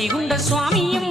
வைகுண்ட சுவாமியும்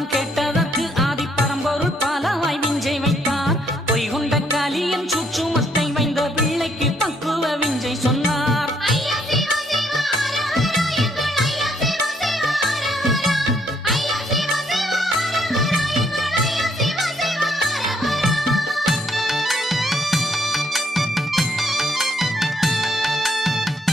banqueta.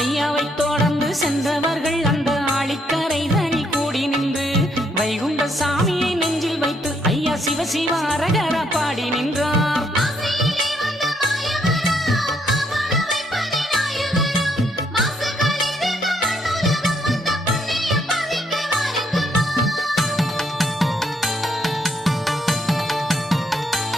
ஐயாவை தொடர்ந்து சென்றவர்கள் அந்த ஆளிக்கரைதனில் கூடி நின்று வைகுண்ட சாமியை நெஞ்சில் வைத்து ஐயா சிவசிவ அரகர பாடி நின்றார்.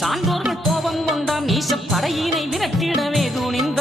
சான்றோர்கள் கோபம் கொண்டாம் நீச படையினை விரட்டிடவே துணிந்த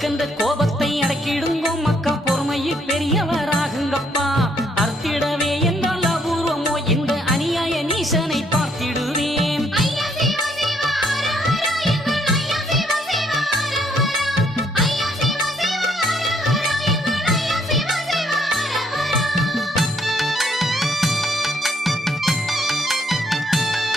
இருக்கின்ற கோபத்தை அடக்கிடுங்கோ மக்கள் பொறுமையில் பெரியவராகுங்கப்பா.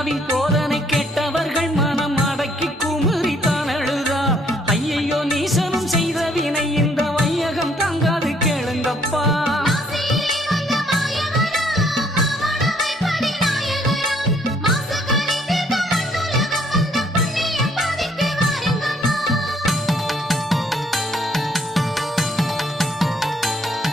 hábito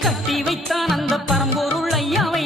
கட்டி வைத்தான் அந்த பரம்பொருள் ஐயாவை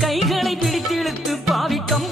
கைகளை பிடித்து பிடித்திழுத்து பாவிக்கம்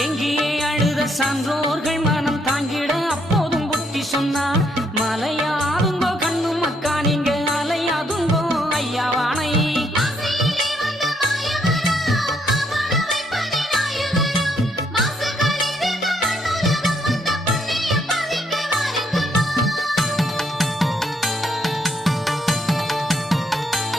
ஏங்கியே அழுத சான்றோர்கள்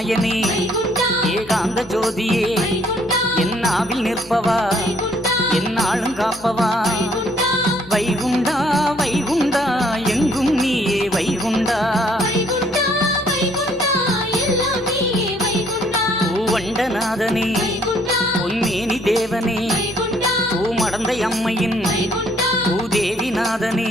நாயனே ஏகாந்த ஜோதியே என்னாவில் நிற்பவா என்னாலும் காப்பவா? வைகுண்டா வைகுண்டா எங்கும் நீயே வைகுண்டா.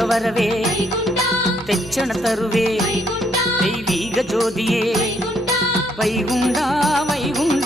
கலியுக வரவே தெச்சன தருவே தெய்வீக ஜோதியே. வைகுண்டா வைகுண்டா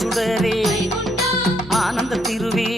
சுடரே. ஆனந்த திருவே.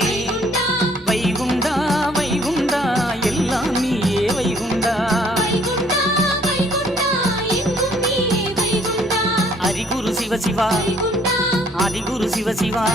வைகுண்டா வைகுண்டா எல்லாம் நீயே வைகுண்டா. அரிகுரு வைகுண்டா எங்கும் நீயே வைகுண்டா ஹரிகுரு சிவசிவா. வைகுண்டா ஆதிகுரு சிவசிவா.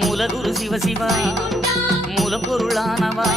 மூலகுரு சிவசிவா. மூலப்பொருளானவா.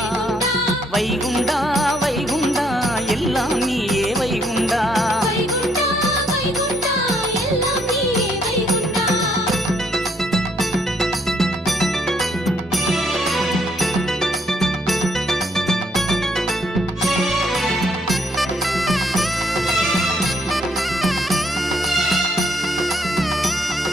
வைகுண்டா வைகுண்டா எல்லாம் நீயே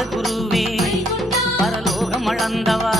சிவநாத குருவே வைகுண்டா பரலோகம் அளந்தவா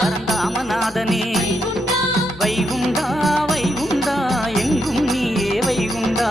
பரந்தாமநாதனே. வைகுண்டா வைகுண்டா எங்கும் நீயே வைகுண்டா.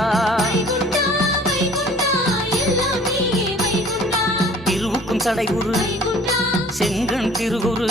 திருவுக்கும் சடைகுரு வைகுண்டா செங்கண் திருகுரு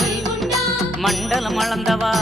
மண்டலம் அளந்தவா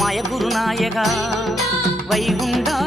மயகுரு நாயகா. வைகுண்டா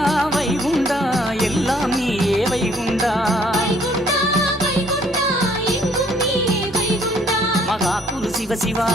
குரு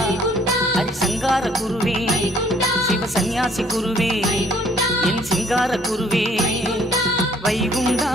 அரி சங்கார குருவே சிவ சந்நியாசி குருவே என் சிங்கார குருவே. வைகுண்டா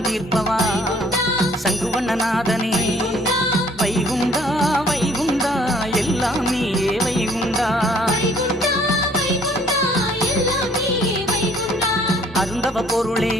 சங்கடம் தீர்ப்பவா? சங்குவண்ணநாதனே வைகுண்டா வைகுண்டா எல்லாம் நீயே வைகுண்டா. அருந்தவ பொருளே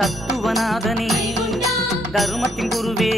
தத்துவநாதனே தருமத்தின் குருவே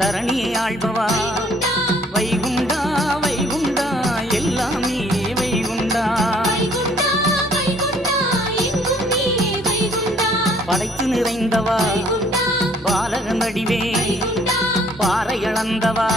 தரணியை ஆழ்பவா வைகுண்டா வைகுண்டா படைத்து நிறைந்தவா? பாலகன் வடிவே பாறை அளந்தவா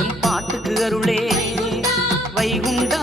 எம் பாட்டுக்கு அருளே வைகுண்டா